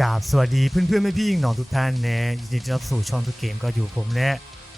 กราบสวัสดีเพื่อนเพื่อนไม่พี่ๆน้องทุกท่านนะยินดีต้อนรับสู่ช่องทุกเกมก็อยู่ผมนะ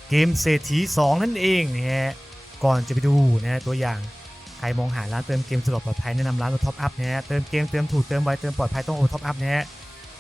เกมเศรษฐี 2 นั่นเองนะฮะก่อนจะไปดูนะตัวอย่างใครมองหาร้านเติมเกมสะดวกปลอดภัยแนะนำร้านโอท็อปอัพนะฮะเติมเกมเติมถูกเติมไวเติมปลอดภัยต้องโอท็อปอัพนะฮะ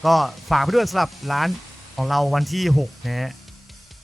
ก็ฝากไปด้วยสำหรับร้านของเราวันที่6นะฮะ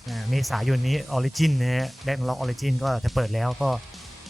อ่าเมษายนนี้ออริจินนะฮะแบ็คล็อกออริจินก็จะเปิดแล้วก็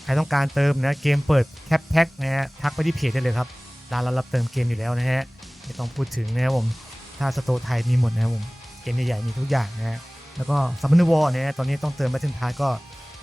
ใครต้องการเติมนะเกมเปิดแคปแพ็คนะฮะทักไปที่เพจได้เลยครับร้านเรารับเติมเกมอยู่แล้วนะฮะ ไม่ต้องพูดถึงนะครับผมถ้าสโตไทยมีหมดนะครับผมเกมใหญ่ๆมีทุกอย่างนะฮะแล้วก็ซัมเมอร์วอลนะฮะตอนนี้ต้องเติมบัตเทิลพาร์ก็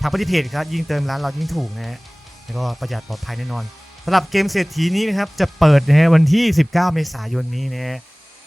ทางปฏิเพจครับยิ่งเติมร้านเรายิ่งถูกนะฮะแล้วก็ประหยัดปลอดภัยแน่นอนสำหรับเกมเศรษฐีนี้นะครับจะเปิดนะฮะวันที่ 19 เมษายนนี้นะฮะ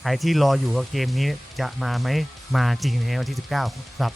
ใครที่รออยู่ว่าเกมนี้จะมาไหมมาจริงนะฮะวันที่ 19สำหรับ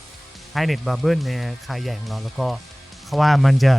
ไฮเน็ตบาร์เบิลนะฮะค่ยใหญ่ของเราแล้วก็เขาว่ามันจะ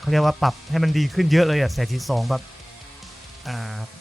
เขาเรียกว่าปรับให้มันดีขึ้นเยอะเลยอะเศรษฐีสองแบบ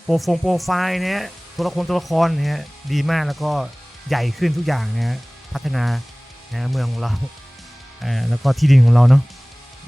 โปรฟงโปรไฟล์เนี่ยตัวละครตัวละครเนี่ยดีมากแล้วก็ใหญ่ขึ้นทุกอย่างนะฮะพัฒนานะเมืองของเราอ่าแล้วก็ที่ดินของเราเนาะ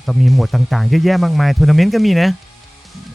ก็มีหมวดต่างๆเยอะแยะมากมายทัวร์นาเมนต์ก็มีนะ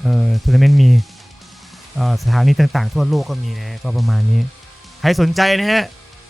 เอ่อทัวร์นาเมนต์มีเอ่อสถานีต่างๆ ทั่วโลกก็มีนะก็ประมาณนี้ ใครสนใจนะฮะ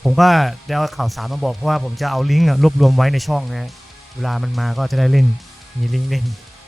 ผมก็ได้เอาข่าวสารมาบอกเพราะว่าผมจะเอาลิงก์รวบรวมไว้ในช่องนะเวลามันมาก็จะได้เล่นมีลิงก์เล่น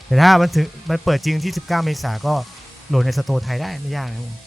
แต่ถ้ามันถึงมันเปิดจริงที่ 19 เมษาก็ โหลดในสโตร์ไทยได้ไม่ยากนะครับ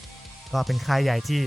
ก็เป็นค่ายใหญ่ที่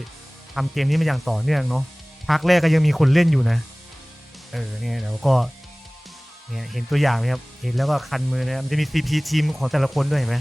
ทำเกมนี้มาอย่างต่อเนื่องเนาะภาคแรกก็ยังมีคนเล่นอยู่นะ เออเนี่ยแล้วก็เนี่ยเห็นตัวอย่างไหมครับ เห็นแล้วก็คันมือนะมันจะมี CP ทีมของแต่ละคนด้วยเห็นไหม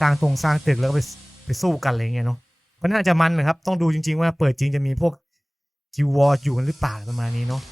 สร้างตรงสร้างตึกแล้วก็ไปไปสู้กันอะไรเงี้ยเนาะก็น่าจะมันนะครับ ต้องดูจริง ๆ ว่าเปิดจริงจะมีพวกจิววออยู่กันหรือเปล่าประมาณนี้เนาะ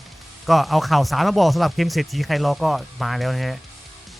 ก็เอาข่าวสารมาบอกสำหรับเกมเศรษฐีใครรอก็มาแล้วนะฮะ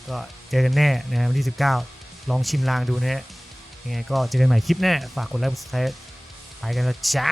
ก็เจอกันแน่นะฮะวันที่ 19 ลองชิมลางดูนะฮะ ยังไงก็เจอกันใหม่คลิปหน้าฝากกดไลค์กดซับสไครต์ไปกันแล้วจ้า